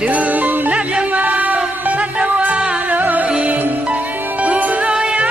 လူနဲ့မြမသတ္တဝါတို့ဤပူဇော်ရာ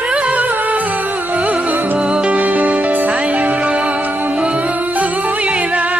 ထူဆိုင်ယူတော်မူ၍သာ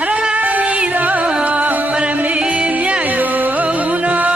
အရဟံဤသောပရမေမြတ်ယုံတော်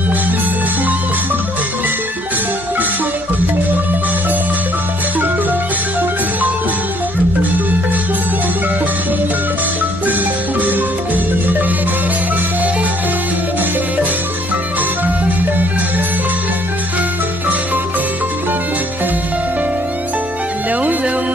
Thank you.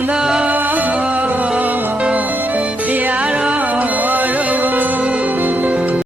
love.